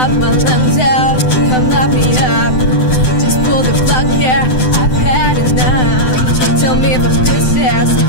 up, my lungs out, come lock me up. Just pull the plug, yeah, I've had enough. Tell me if I'm possessed.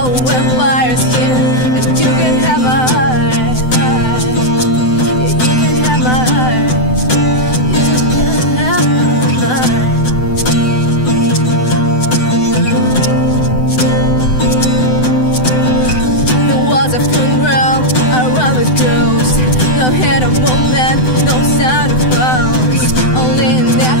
I'm a woman, no side of bones Only in that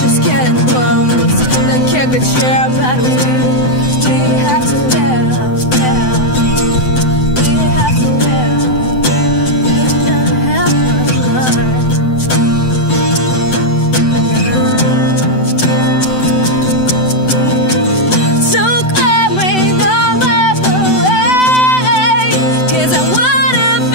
just can't bones The caricature of my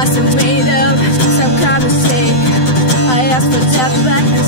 must have made up some kind of mistake. I asked for death but.